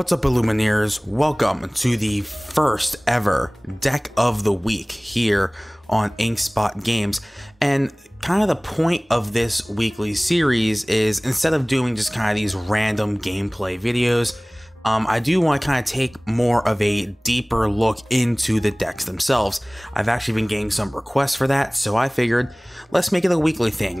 What's up, Illumineers? Welcome to the first ever deck of the week here on InkSpot Games. And kind of the point of this weekly series is instead of doing just kind of these random gameplay videos, um, I do want to kind of take more of a deeper look into the decks themselves. I've actually been getting some requests for that, so I figured let's make it a weekly thing.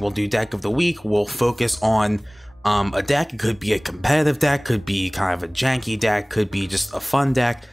We'll do deck of the week, we'll focus on um, a deck. Could be a competitive deck, could be kind of a janky deck, could be just a fun deck,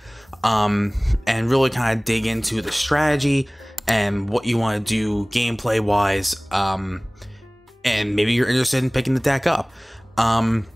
um, and really kind of dig into the strategy and what you want to do gameplay wise. Um, and maybe you're interested in picking the deck up. Um,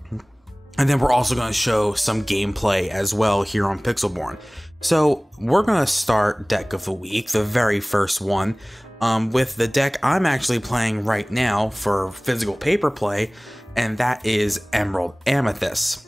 and then we're also going to show some gameplay as well here on Pixelborn. So we're going to start deck of the week, the very first one, um, with the deck I'm actually playing right now for physical paper play, and that is Emerald Amethyst.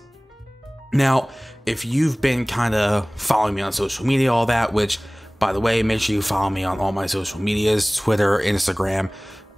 Now, if you've been kind of following me on social media, all that, which, by the way, make sure you follow me on all my social medias Twitter, Instagram,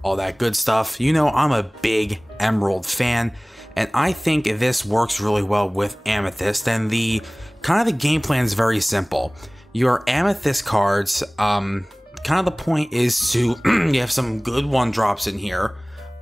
all that good stuff. You know, I'm a big Emerald fan, and I think this works really well with Amethyst. And the kind of the game plan is very simple. Your Amethyst cards, um, kind of the point is to you have some good one drops in here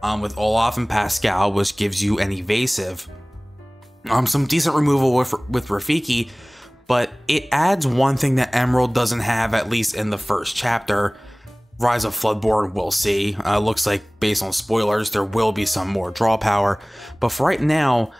um, with Olaf and Pascal, which gives you an evasive. Um, some decent removal with, with Rafiki, but it adds one thing that Emerald doesn't have, at least in the first chapter. Rise of Floodborn, we'll see. Uh, looks like, based on spoilers, there will be some more draw power. But for right now,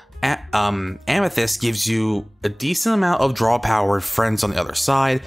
um, Amethyst gives you a decent amount of draw power friends on the other side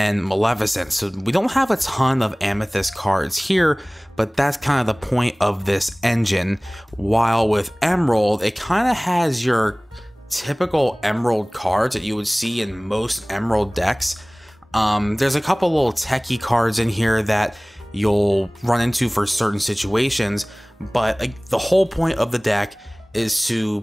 and Maleficent. So we don't have a ton of Amethyst cards here, but that's kind of the point of this engine. While with Emerald, it kind of has your typical Emerald cards that you would see in most Emerald decks. Um, there's a couple little techie cards in here that you'll run into for certain situations, but the whole point of the deck is to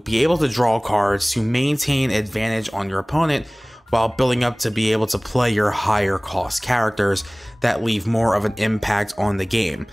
be able to draw cards to maintain advantage on your opponent while building up to be able to play your higher cost characters that leave more of an impact on the game.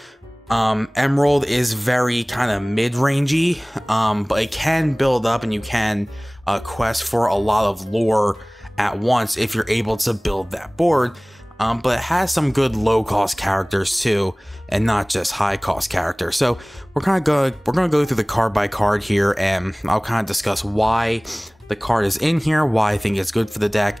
Um, Emerald is very kind of mid-rangey, um, but it can build up and you can uh, quest for a lot of lore at once if you're able to build that board. Um, but it has some good low-cost characters too, and not just high-cost characters. So we're kind of going we're to go through the card by card here, and I'll kind of discuss why the card is in here, why I think it's good for the deck,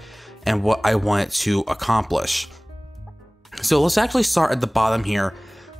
and what I want it to accomplish. So let's actually start at the bottom here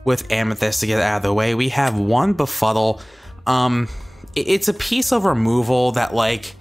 with Amethyst to get out of the way. We have one Befuddle. Um, it's a piece of removal that like,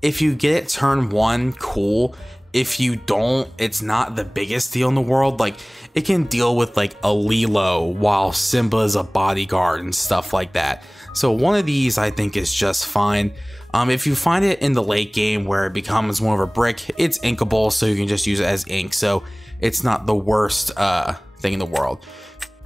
if you get it turn one, cool. If you don't, it's not the biggest deal in the world. Like, it can deal with like a Lilo while Simba is a bodyguard and stuff like that. So one of these I think is just fine. Um, if you find it in the late game where it becomes more of a brick, it's inkable, so you can just use it as ink. So it's not the worst uh, thing in the world.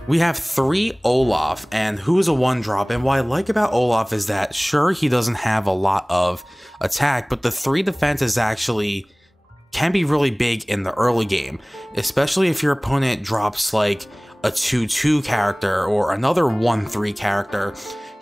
We have three Olaf, and who's a one drop. And what I like about Olaf is that, sure, he doesn't have a lot of attack, but the three defense is actually can be really big in the early game, especially if your opponent drops like a 2-2 character or another 1-3 character.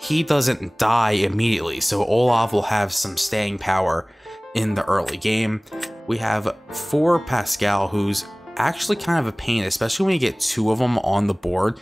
He doesn't die immediately, so Olaf will have some staying power in the early game. We have four Pascal, who's actually kind of a pain, especially when you get two of them on the board.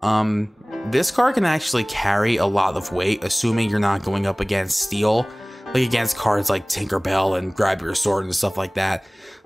Um, this card can actually carry a lot of weight, assuming you're not going up against steel, like against cards like Tinkerbell and Grab Your Sword and stuff like that.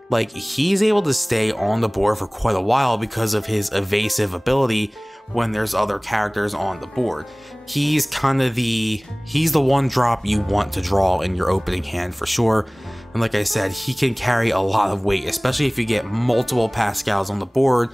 Like, he's able to stay on the board for quite a while because of his evasive ability when there's other characters on the board. He's kind of the, he's the one drop you want to draw in your opening hand for sure. And like I said, he can carry a lot of weight, especially if you get multiple Pascals on the board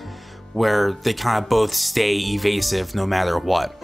where they kind of both stay evasive no matter what.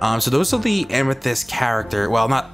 Um, so those are the Amethyst character. Well, not,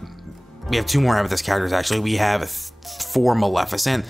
we have two more Amethyst characters actually. We have four Maleficent.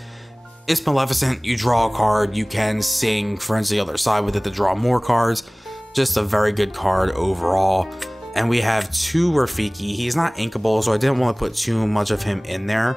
It's Maleficent, you draw a card, you can sing Friends to the Other Side with it to draw more cards. Just a very good card overall. And we have two Rafiki. He's not inkable, so I didn't want to put too much of him in there.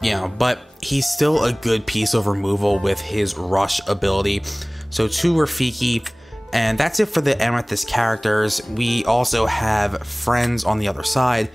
Yeah, but he's still a good piece of removal with his rush ability. So two Rafiki, and that's it for the Amethyst characters. We also have friends on the other side,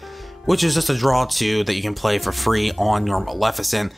which is just a draw two that you can play for free on your Maleficent,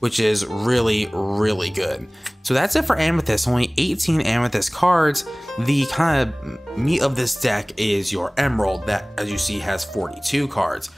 which is really, really good. So that's it for Amethyst, only 18 Amethyst cards. The kind of meat of this deck is your Emerald, that as you see has 42 cards.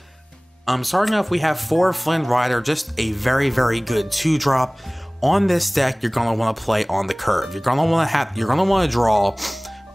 Um, starting off, we have four Flynn Rider, just a very, very good two drop. On this deck, you're gonna want to play on the curve. You're gonna want to have, you're gonna want to draw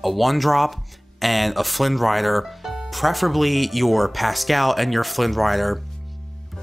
a one drop and a Flynn Rider, preferably your Pascal and your Flynn Rider,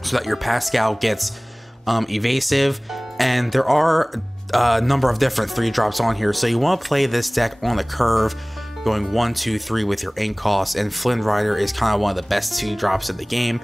so that your Pascal gets um, evasive. And there are a number of different three drops on here, so you want to play this deck on the curve going one, two, three with your ink cost, and Flynn Rider is kind of one of the best two drops in the game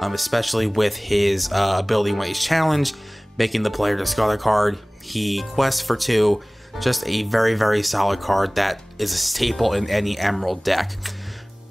um, especially with his uh, ability when he's challenged, making the player discard a card. He quests for two, just a very, very solid card that is a staple in any Emerald deck.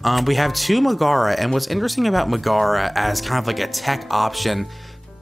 Um, we have two Megara, and what's interesting about Megara as kind of like a tech option,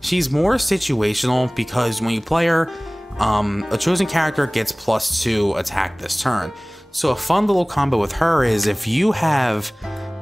she's more situational because when you play her, um, a chosen character gets plus two attack this turn. So a fun little combo with her is if you have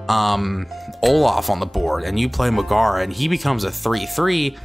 um, Olaf on the board and you play Megara and he becomes a 3-3,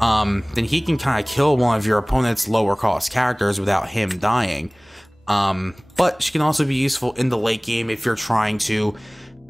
um, then he can kind of kill one of your opponent's lower cost characters without him dying. Um, but she can also be useful in the late game if you're trying to,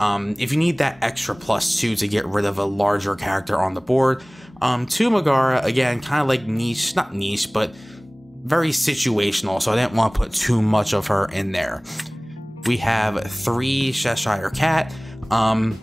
um, if you need that extra plus two to get rid of a larger character on the board. Um, two Megara, again, kind of like niche, not niche, but very situational, so I didn't want to put too much of her in there. We have three Cheshire Cat, um,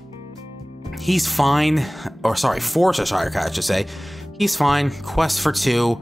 he's fine, or sorry, four Cheshire Cat, I should say. He's fine. Quest for two.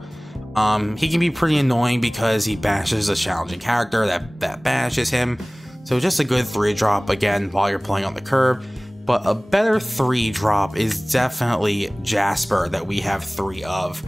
Um, he can be pretty annoying because he bashes a challenging character that, that bashes him. So just a good three drop again while you're playing on the curb. But a better three drop is definitely Jasper that we have three of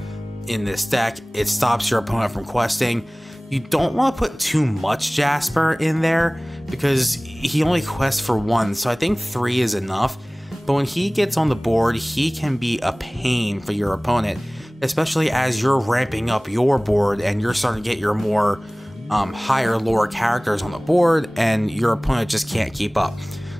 in this deck. It stops your opponent from questing. You don't want to put too much Jasper in there because he only quests for one, so I think three is enough. But when he gets on the board, he can be a pain for your opponent, especially as you're ramping up your board and you're starting to get your more um, higher lore characters on the board, and your opponent just can't keep up.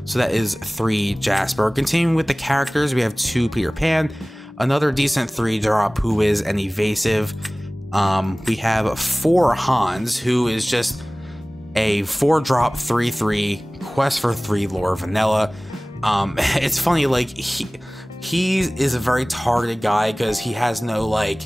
So that is three Jasper. Continuing with the characters, we have two Peter Pan, another decent three drop who is an evasive. Um, we have four Hans, who is just a four drop three three quest for three lore vanilla. Um, it's funny, like he he is a very targeted guy because he has no like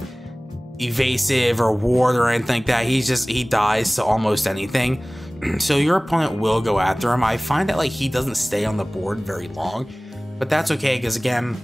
evasive or ward or anything like that. He's just he dies to almost anything. so your opponent will go after him. I find that like he doesn't stay on the board very long, but that's okay because again,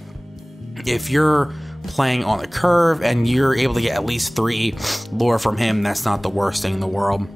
if you're playing on a curve and you're able to get at least three lore from him, that's not the worst thing in the world.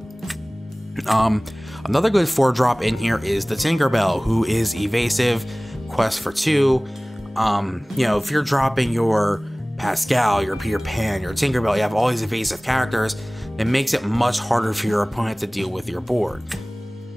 Um, another good four drop in here is the Tinkerbell, who is evasive, quest for two. Um, you know, if you're dropping your Pascal, your Peter Pan, your Tinkerbell, you have all these evasive characters, it makes it much harder for your opponent to deal with your board.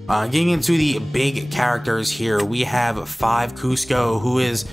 Uh, getting into the big characters here, we have five Kuzco, who is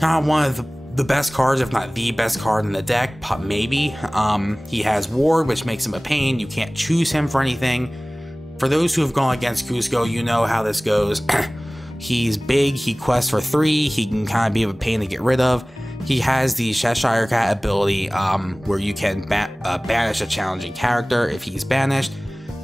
kind of one of the, the, best cards, if not the best card in the deck, maybe. Um, he has Ward, which makes him a pain. You can't choose him for anything. For those who have gone against Kuzco, you know how this goes. He's big, he quests for three, he can kind of be a pain to get rid of. He has the Cheshire Cat ability um, where you can ba uh, banish a challenging character if he's banished.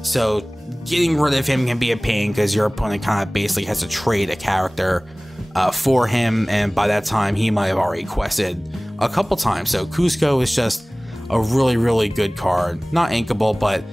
So getting rid of him can be a pain because your opponent kind of basically has to trade a character uh, for him, and by that time he might have already quested a couple times. So Kuzco is just a really, really good card. Not inkable, but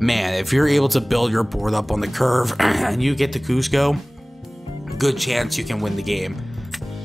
man, if you're able to build your board up on the curve and you get to Kuzco, good chance you can win the game.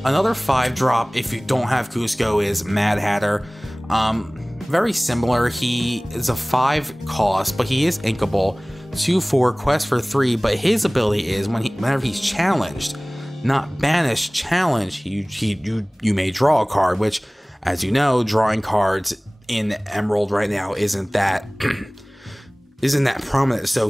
Another 5 drop if you don't have Kuzco is Mad Hatter. Um, very similar, he is a 5 cost, but he is inkable. 2 4 quest for 3, but his ability is when he, whenever he's challenged, not banished, challenged, he, he, you, you may draw a card, which, as you know, drawing cards in Emerald right now isn't that isn't that prominent, so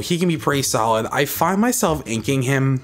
he can be pretty solid. I find myself inking him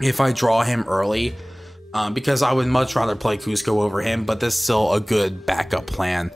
if I draw him early, um, because I would much rather play Kuzco over him, but this is still a good backup plan.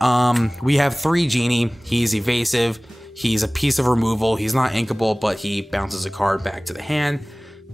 Um, we have three Genie. He's evasive. He's a piece of removal. He's not inkable, but he bounces a card back to the hand.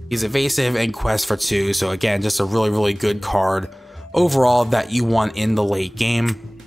He's evasive and quest for two, so again, just a really, really good card overall that you want in the late game.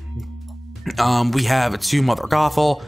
Um, we have a two Mother Gothel.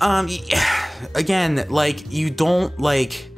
Um, again, like you don't like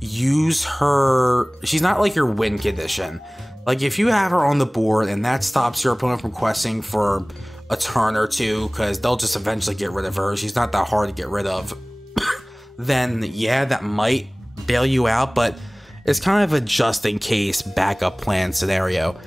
use her. She's not like your win condition. Like if you have her on the board and that stops your opponent from questing for a turn or two, because they'll just eventually get rid of her. She's not that hard to get rid of. then yeah, that might bail you out, but it's kind of a just in case backup plan scenario.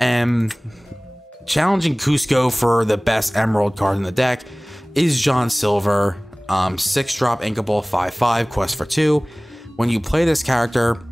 And challenging Kuzco for the best Emerald card in the deck is John Silver. Um, 6 drop Inkable 5 5 quest for 2. When you play this character,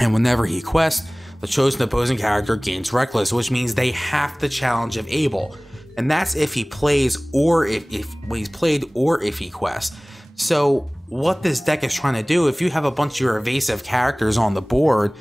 and whenever he quests, the chosen opposing character gains Reckless, which means they have the challenge of Abel. And that's if he plays or if, if when he's played or if he quests. So what this deck is trying to do, if you have a bunch of your evasive characters on the board,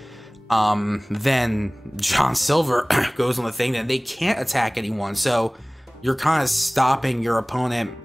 um, then John Silver goes on the thing that they can't attack anyone. So you're kind of stopping your opponent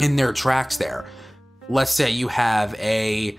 in their tracks there. Let's say you have a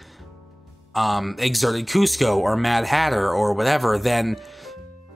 um, exerted Kuzco or Mad Hatter or whatever, then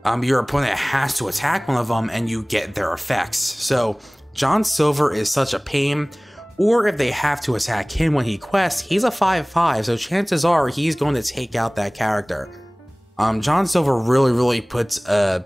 um, your opponent has to attack one of them and you get their effects. So John Silver is such a pain. Or if they have to attack him when he quests, he's a 5-5, so chances are he's going to take out that character. Um, John Silver really, really puts a,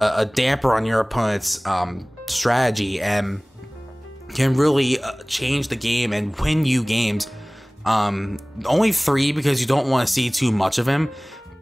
a damper on your opponent's um, strategy and can really uh, change the game and win you games um, only three because you don't want to see too much of him.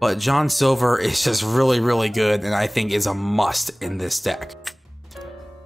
But John Silver is just really, really good, and I think is a must in this deck.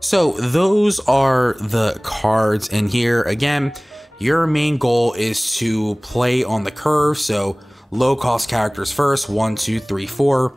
So those are the cards in here. Again, your main goal is to play on the curve. So low cost characters first, one, two, three, four.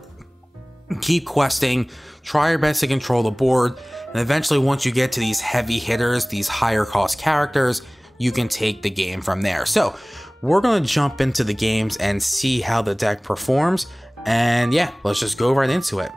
Keep questing, try your best to control the board, and eventually once you get to these heavy hitters, these higher cost characters, you can take the game from there. So we're going to jump into the games and see how the deck performs. And yeah, let's just go right into it.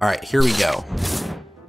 All right, here we go.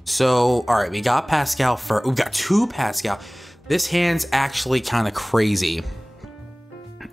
So, all right, we got Pascal for, we got two Pascal. This hand's actually kind of crazy.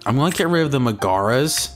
I'm going to get rid of the Megaras.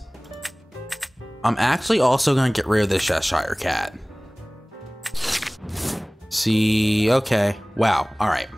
I'm actually also going to get rid of the Cheshire Cat. See, okay. Wow, all right.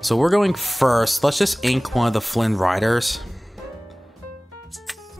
So we're going first. Let's just ink one of the Flynn Riders.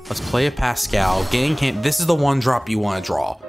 Let's play a Pascal. Getting him, this is the one drop you want to draw.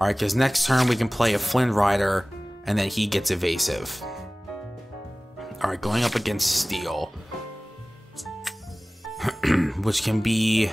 All right, because next turn we can play a Flynn Rider, and then he gets evasive. All right, going up against Steel, which can be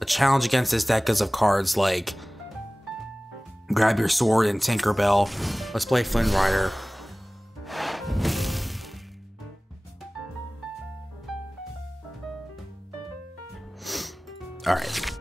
a challenge against this deck because of cards like Grab Your Sword and Tinkerbell. Let's play Flynn Rider. Alright.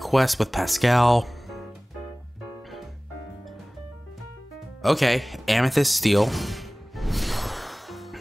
Quest with Pascal. Okay, Amethyst Steel.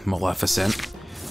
Maleficent.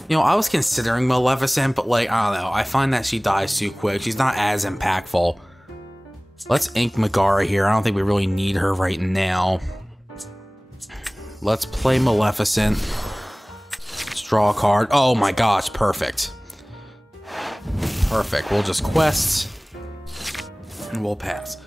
You know, I was considering Maleficent, but like, I don't know. I find that she dies too quick. She's not as impactful. Let's ink Megara here. I don't think we really need her right now. Let's play Maleficent. Let's draw a card. Oh my gosh, perfect. Perfect. We'll just quest. And we'll pass.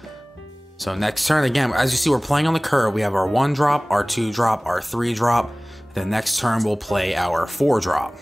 So next turn, again, as you see, we're playing on the curve. We have our one drop, our two drop, our three drop. Then next turn, we'll play our four drop.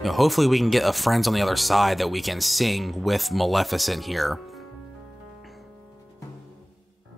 You know, hopefully we can get a friends on the other side that we can sing with Maleficent here.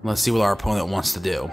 Let's see what our opponent wants to do.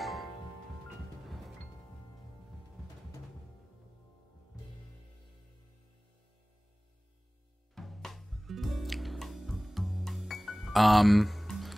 Um,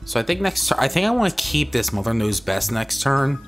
so I think next I think I want to keep this Mother Knows Best next turn.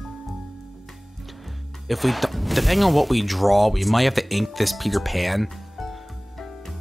If we, depending on what we draw, we might have to ink this Peter Pan.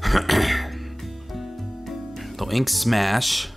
They'll ink Smash.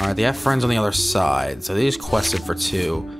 Alright, they have friends on the other side, so they just quested for two.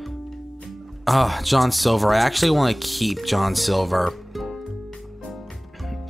Ah, oh, John Silver. I actually want to keep John Silver.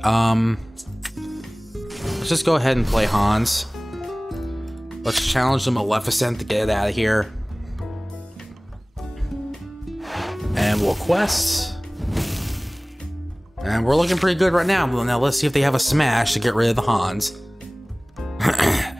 Um, let's just go ahead and play Hans. Let's challenge the Maleficent to get it out of here. And we'll quest. And we're looking pretty good right now. Now let's see if they have a smash to get rid of the Hans.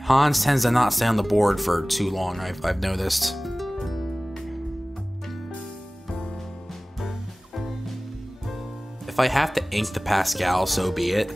Hans tends to not stay on the board for too long, I've, I've noticed. If I have to ink the Pascal, so be it.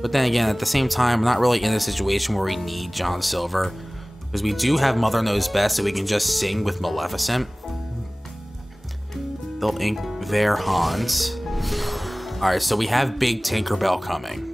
But then again, at the same time, we're not really in a situation where we need John Silver. Because we do have Mother Knows Best that we can just sing with Maleficent. They'll ink their Hans. Alright, so we have Big Tinkerbell coming.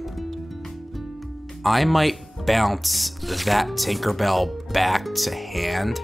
I might bounce that Tinkerbell back to hand.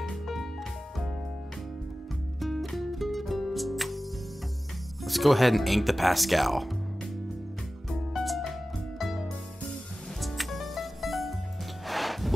Let's go ahead and ink the Pascal.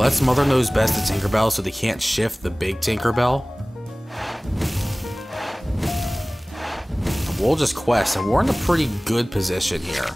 Let's Mother Knows Best to Tinkerbell so they can't shift the big Tinkerbell. We'll just quest, and we're in a pretty good position here.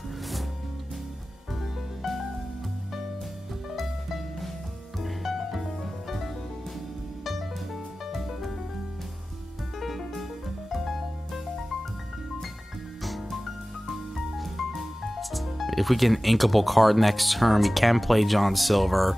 If we get an inkable card next turn, we can play John Silver.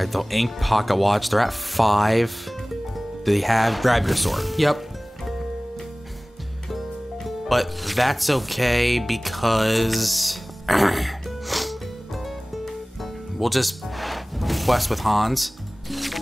Alright, they'll ink Pocket Watch. They're at five. Do they have Grab Your Sword? Yep. But that's okay because we'll just quest with Hans.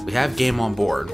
We have game on board.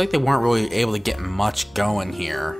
Like they weren't really able to get much going here.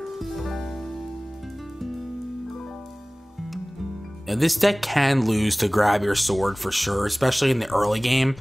Now, this deck can lose to grab your sword for sure, especially in the early game.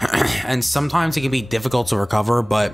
and sometimes it can be difficult to recover, but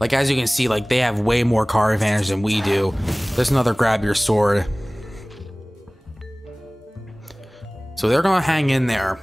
like as you can see, like they have way more card advantage than we do. There's another grab your sword. So they're gonna hang in there.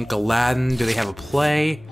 Ink Aladdin, do they have a play?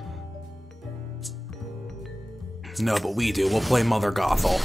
No, but we do. We'll play Mother Gothel.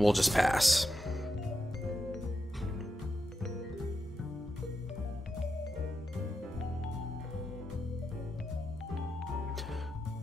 We'll just pass.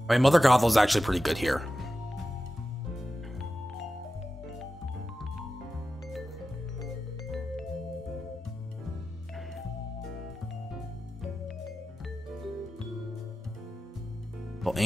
Right, Mother Gothel is actually pretty good here.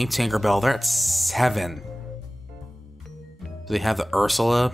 Well, ain't Tinkerbell. They're at seven. Do they have the Ursula?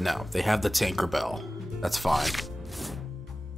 No, they have the Tinkerbell. That's fine.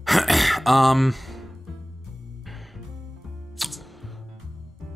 um...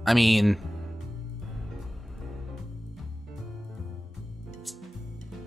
I mean...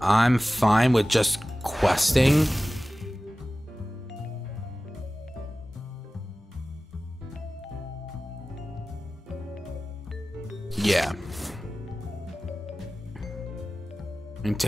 I'm fine with just questing.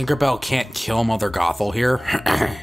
Tinkerbell can't kill Mother Gothel here.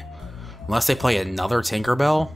Unless they play another Tinkerbell.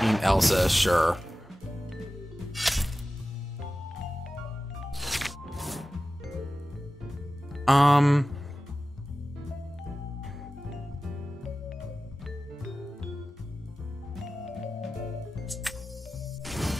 I mean, Elsa, sure. Um...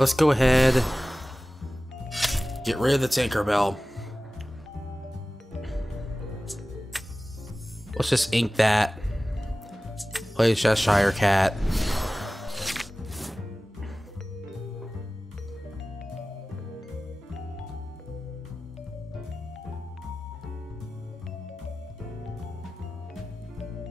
Let's go ahead. Get rid of the Tinkerbell. Let's just ink that. Play Cheshire Cat.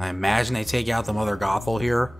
I imagine they take out the Mother Gothel here.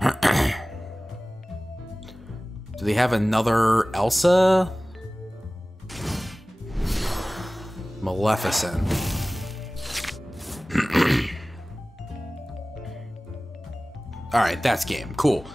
Do they have another Elsa? Maleficent. All right, that's game. Cool.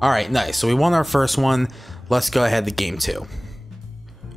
All right, nice. So we won our first one. Let's go ahead to game two.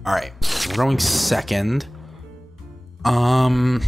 All right, we're going second. Um,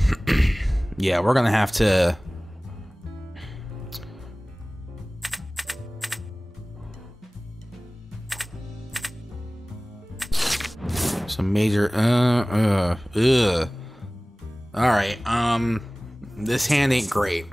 yeah, we're gonna have to. Some major. Uh, uh, uh. All right. Um, this hand ain't great.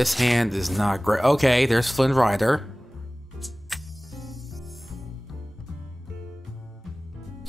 This hand is not great. Okay, there's Flynn Rider.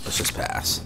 Let's just pass.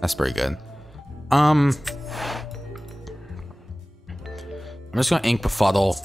That's pretty good. Um, I'm just gonna ink befuddle.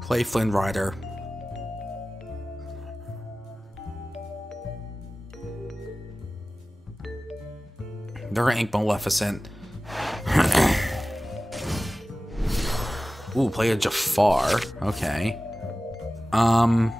Play Flynn Rider. They're gonna ink Maleficent. Ooh, play a Jafar. Okay. Um.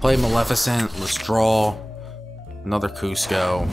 Play Maleficent. Let's draw another Kuzco.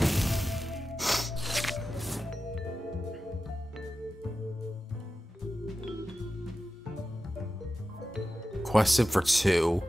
Quested for two.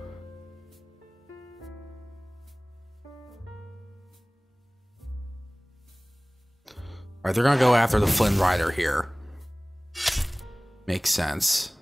Alright, they're gonna go after the Flynn Rider here. Makes sense.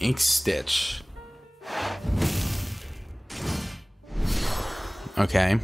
Ink Stitch. Okay.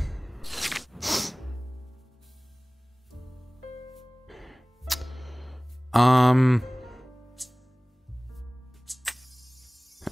Um.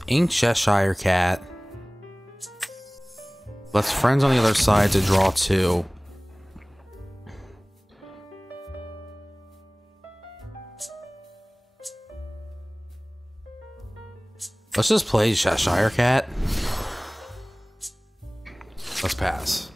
Ink Cheshire Cat. Let's friends on the other side to draw two. Let's just play Cheshire Cat. Let's pass.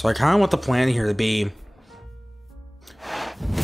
So I kind of want the plan here to be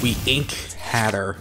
we ink Hatter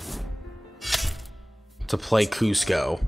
to play Kuzco.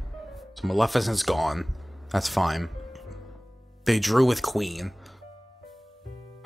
So Maleficent's gone. That's fine. They drew with Queen.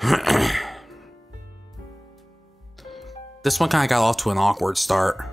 this one kind of got off to an awkward start.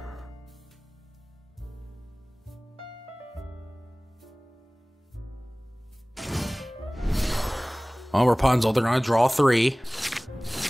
Well, Rapunzel, they're to draw three.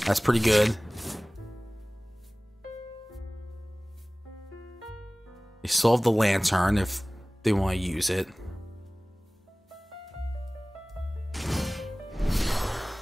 That's pretty good. They still have the lantern if they want to use it.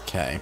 Okay.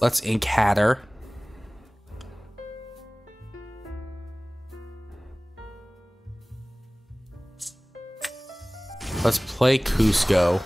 Let's ink Hatter. Let's play Kuzco.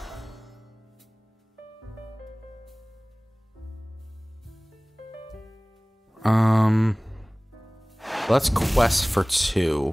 Um, let's quest for two.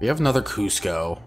We have another Kuzco.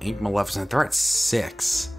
Ink Maleficent. They're at six.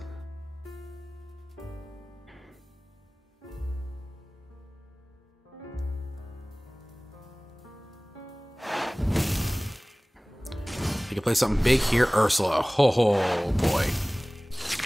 Can play something big here. Ursula. Oh, boy.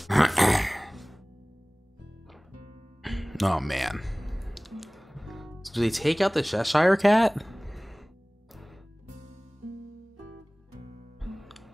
oh, man. So do they take out the Cheshire Cat?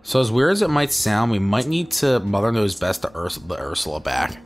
So as weird as it might sound, we might need to Mother Knows Best to Urs the Ursula back.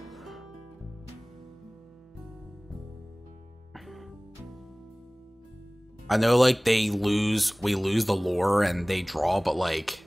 I know like they lose we lose the lore and they draw, but like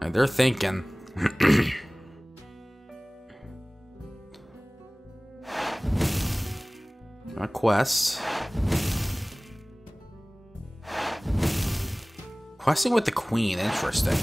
they're thinking. A quest. Questing with the queen, interesting.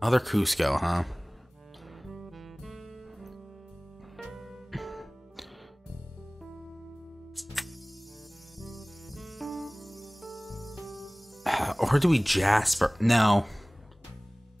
Other Kuzco, huh? Or do we Jasper? No.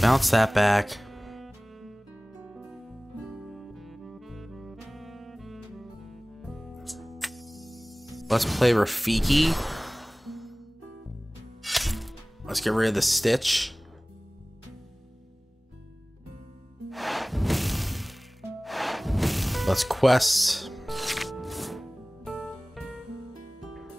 Bounce that back. Let's play Rafiki. Let's get rid of the Stitch. Let's quest.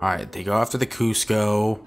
Alright, they go after the Kuzco.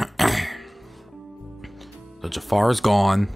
so Jafar's gone.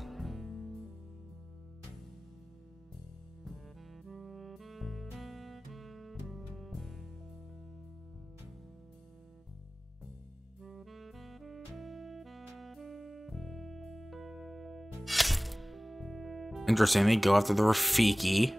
Interesting, they go after the Rafiki.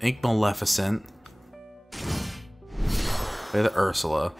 Ink Maleficent. Play the Ursula.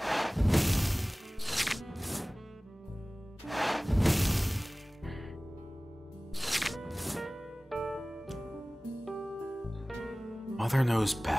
Mother knows best.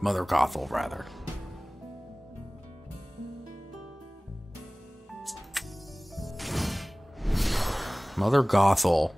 Mother Gothel, rather. Mother Gothel.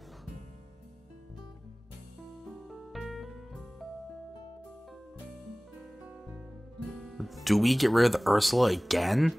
Do we get rid of the Ursula again?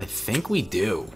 I think we do.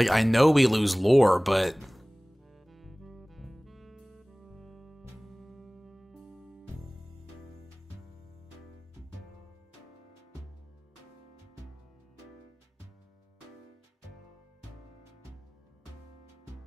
Like, I know we lose lore, but...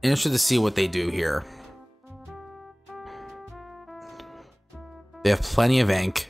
Interested to see what they do here. They have plenty of ink.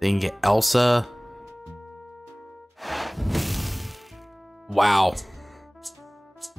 They can get Elsa. Wow.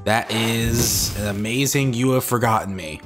That is an amazing you have forgotten me.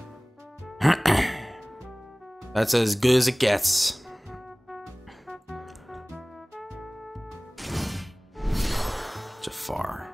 That's as good as it gets. Jafar.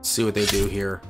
see what they do here.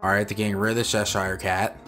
Alright, they're getting rid of the Cheshire Cat.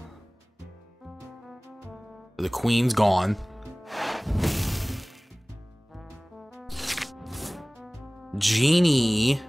The queen's gone. Genie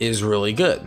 is really good.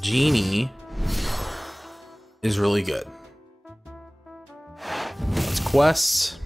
Genie is really good. Let's quest.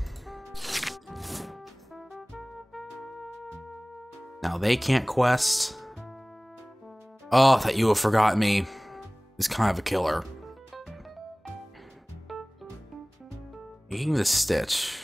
Now they can't quest. Oh, that you have forgotten me is kind of a killer. Eating the Stitch.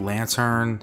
Lantern.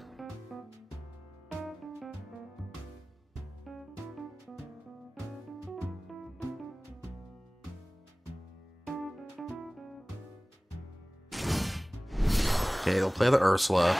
Play the Ursula.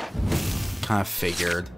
Kind of figured.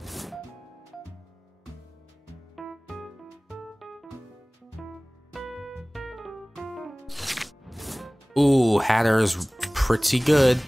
Ooh, Hatter's pretty good.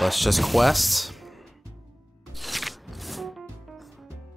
Let's just quest.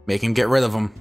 Make him get rid of him.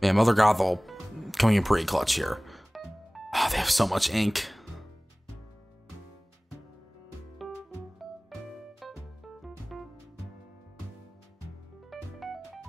Man, Mother Gothel coming in pretty clutch here. Ah, they have so much ink.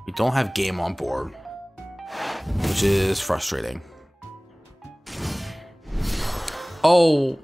We don't have game on board, which is frustrating. Oh.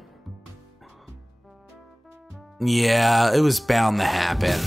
Yeah, it was bound to happen.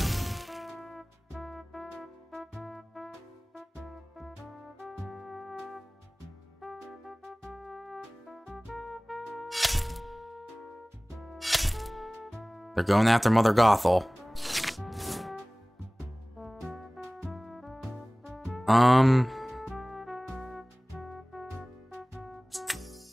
Going after Mother Gothel. Um...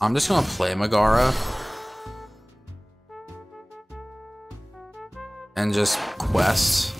I'm just gonna play Megara. And just quest.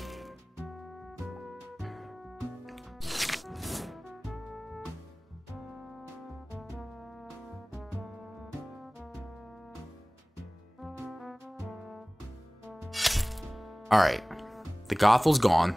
Gothel's gone.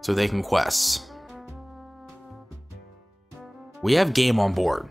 So they can quest. We have game on board.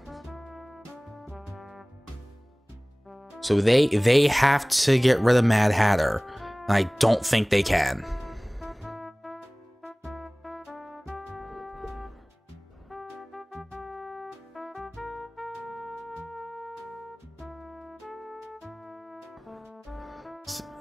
So they they have to get rid of Mad Hatter. And I don't think they can.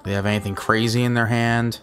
They have anything crazy in their hand?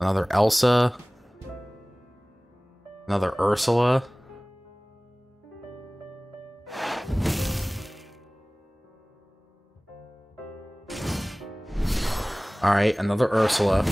Another Elsa? Another Ursula? Alright, another Ursula.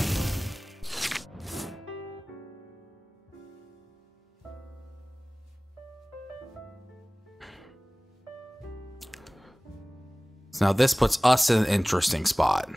Now this puts us in an interesting spot.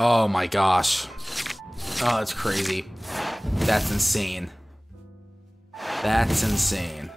Oh my gosh. Oh, that's crazy. That's insane. That's insane.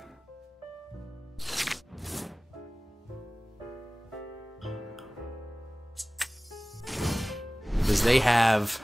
Because they have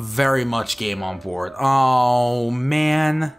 very much game on board. Oh, man.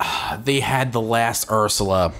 They had the last Ursula.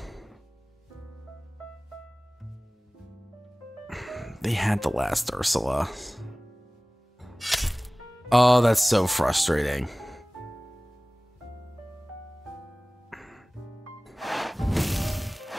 They had the last Ursula. Oh, that's so frustrating.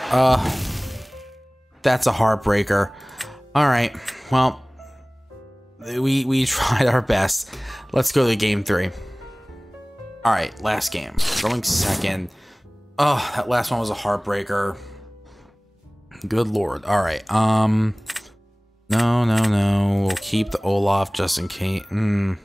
Uh, that's a heartbreaker. All right, well, we we tried our best. Let's go to game three. All right, last game. Going second. Oh, that last one was a heartbreaker. Good lord. All right. Um. No, no, no. We'll keep the Olaf just in case. Mm.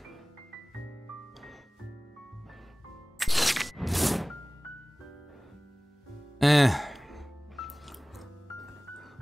Eh.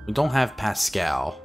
We don't have Pascal.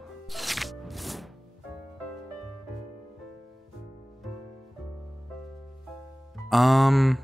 Um,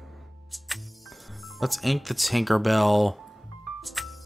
let's ink the Tinkerbell.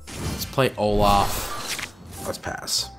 Let's play Olaf. Let's pass.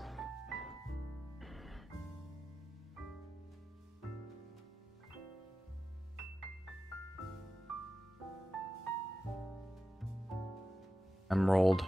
Emerald.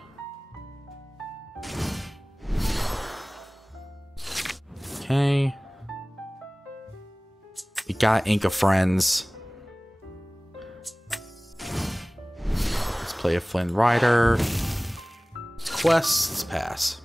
Okay. We got Ink of Friends. Play a Flynn Rider. Quests pass.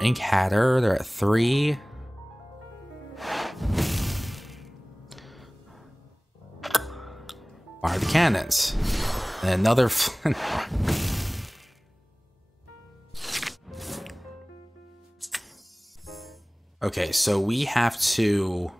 Ink Hatter, they're at three. Fire the cannons. And another Flynn Okay, so we have to...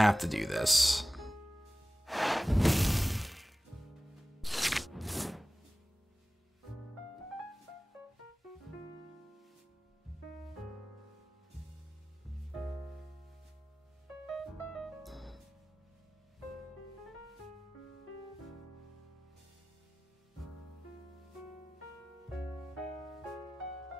have to do this.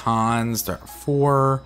Ink Hans, they're four.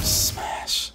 Smash.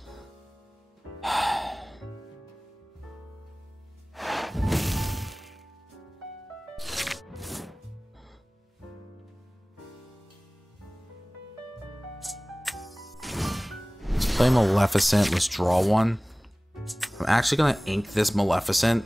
Let's play Maleficent. Let's draw one. I'm actually going to ink this Maleficent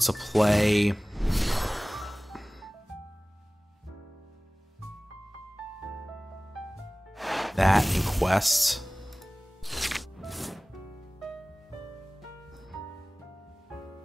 to play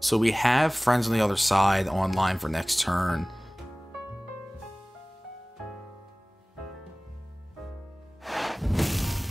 So we have friends on the other side online for next turn.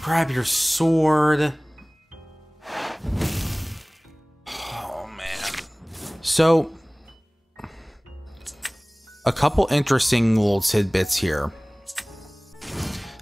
Grab your sword. Oh man. So a couple interesting little tidbits here.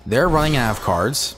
They're running out of cards.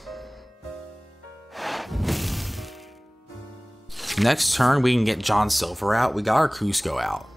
Next turn, we can get John Silver out. We got our Kuzco out.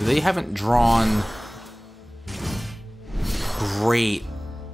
They haven't drawn great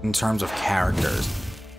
in terms of characters.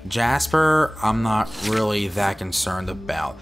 Jasper, I'm not really that concerned about.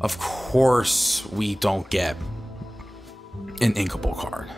Of course, we don't get an inkable card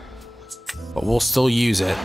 but we'll still use it.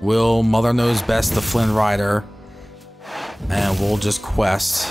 We'll Mother Knows Best the Flynn Rider, and we'll just quest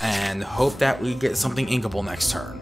and hope that we get something inkable next turn.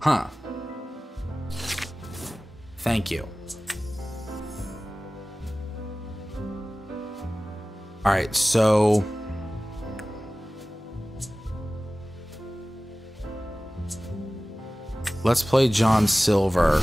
Huh. Thank you. All right, so let's play John Silver.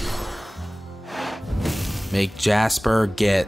Make Jasper get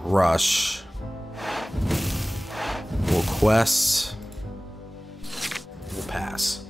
Rush. We'll quest. We'll pass.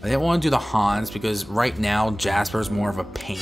I didn't want to do the Hans because right now Jasper's more of a pain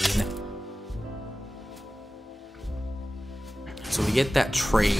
So we get that trade.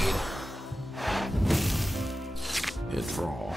Good draw.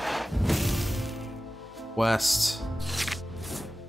West.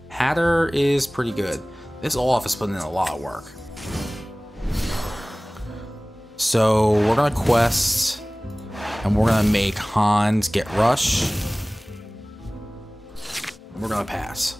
Hatter is pretty good. This Olaf is putting in a lot of work. So we're gonna quest and we're gonna make Hans get rush. We're gonna pass.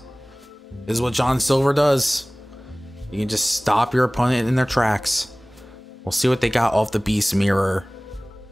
This is what John Silver does. You can just stop your opponent in their tracks. We'll see what they got off the Beast Mirror.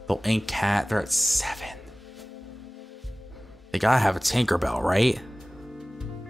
They'll ink cat. They're at seven. They gotta have a Tinkerbell, right?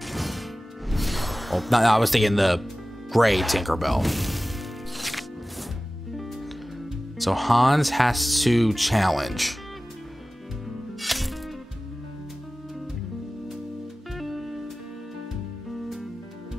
Oh, well, not, I was thinking the gray Tinkerbell. So Hans has to challenge.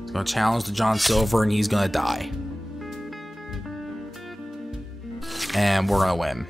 He's gonna challenge the John Silver and he's gonna die. and we're gonna win.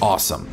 Awesome.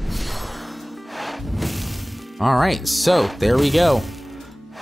All right, so there we go.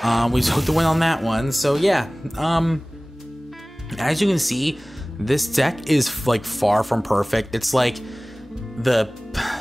Um, we took the win on that one. So yeah, um, as you can see, this deck is like far from perfect. It's like the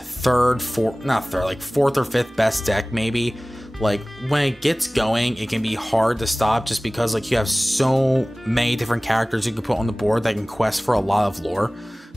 third, fourth, not third, like fourth or fifth best deck maybe. Like when it gets going, it can be hard to stop just because like you have so many different characters you can put on the board that can quest for a lot of lore.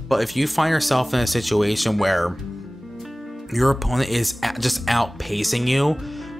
But if you find yourself in a situation where your opponent is just outpacing you,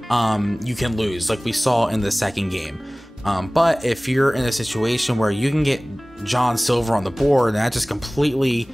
um, you can lose, like we saw in the second game. Um, but if you're in a situation where you can get John Silver on the board and that just completely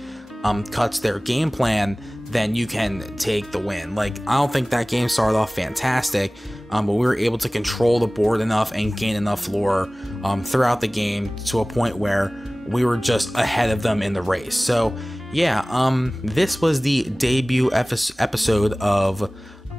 um, cuts their game plan, then you can take the win. Like, I don't think that game started off fantastic, um, but we were able to control the board enough and gain enough lore um, throughout the game to a point where we were just ahead of them in the race. So yeah, um, this was the debut episode of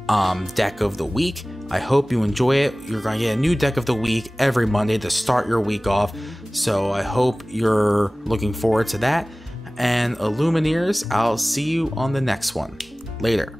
um, Deck of the Week. I hope you enjoy it. You're going to get a new Deck of the Week every Monday to start your week off. So I hope you're looking forward to that. And Illumineers, I'll see you on the next one. Later.